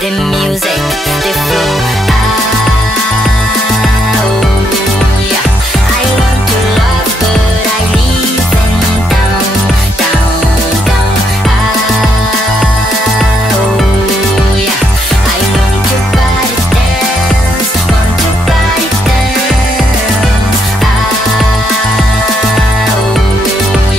the music.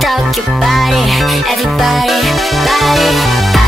talk your body, everybody, body. body.